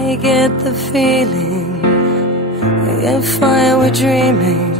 I get the feeling if I were dreaming,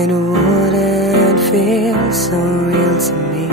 it wouldn't feel so real to me.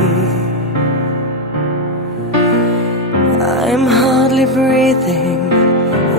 I'm hardly breathing,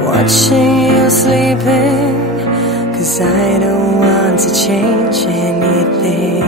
watching you sleeping, cause I don't want to change anything.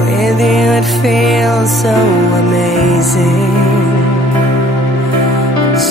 With you, it feels so amazing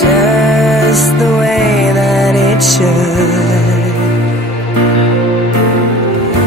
just the way that it should.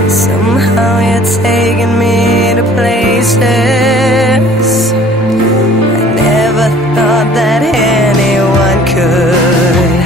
Somehow you're taking me to places I never thought that anyone could.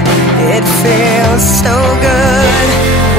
It feels so good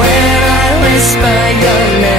when I whisper your name.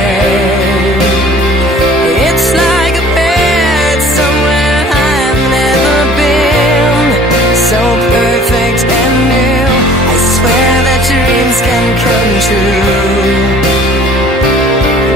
Can come true.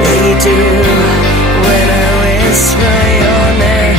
They do when I whisper your name.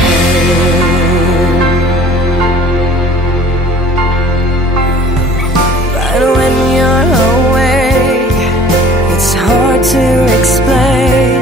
But when you're awake, it's hard to explain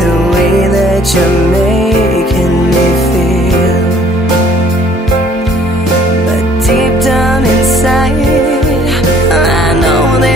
the way that you're making me feel.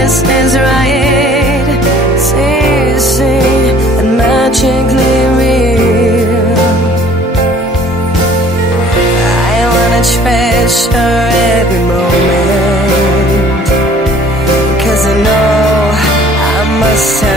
This is right. And magically real. I wanna treasure every moment. Cause I know I must have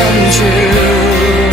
come true.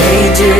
They do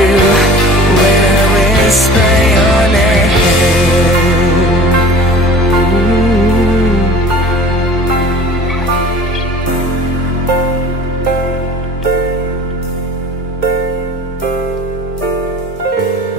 when I whisper your name.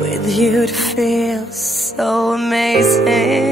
With you, it feels so amazing.